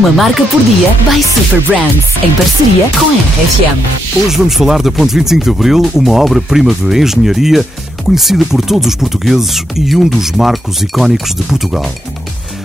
Uma marca por dia by Super Brands, em parceria com a RFM. Hoje vamos falar da Ponte 25 de Abril, uma obra-prima de engenharia conhecida por todos os portugueses e um dos marcos icónicos de Portugal.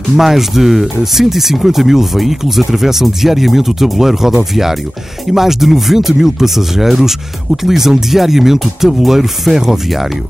Mais de 150 mil veículos atravessam diariamente o tabuleiro rodoviário e mais de 90 mil passageiros utilizam diariamente o tabuleiro ferroviário.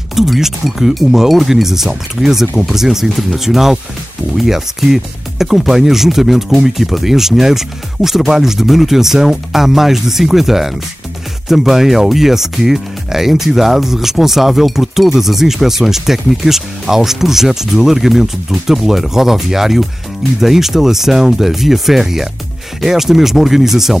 Tudo isto porque uma organização portuguesa com presença internacional, o ISQ, acompanha, juntamente com uma equipa de engenheiros, os trabalhos de manutenção há mais de 50 anos. Também é o ISQ a entidade responsável por todas as inspeções técnicas aos projetos de alargamento do tabuleiro rodoviário e da instalação da via férrea. É esta mesma organização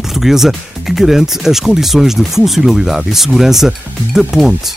portuguesa que garante as condições de funcionalidade e segurança da ponte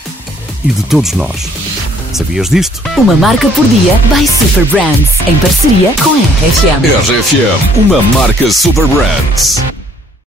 e de todos nós. Sabias disto? Uma marca por dia by Super Brands, em parceria com a RFM. RFM, uma marca Super Brands.